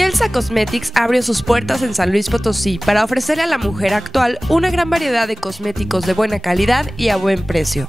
Kelsa Cosmetics abrió sus puertas en San Luis Potosí para ofrecerle a la mujer actual una gran variedad de cosméticos de buena calidad y a buen precio.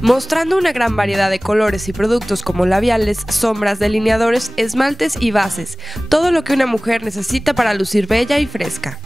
mostrando una gran variedad de colores y productos como labiales, sombras, delineadores, esmaltes y bases, todo lo que una mujer necesita para lucir bella y fresca.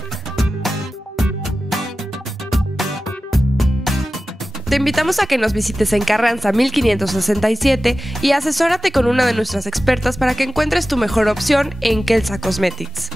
Te invitamos a que nos visites en Carranza 1567 y asesórate con una de nuestras expertas para que encuentres tu mejor opción en Kelsa Cosmetics.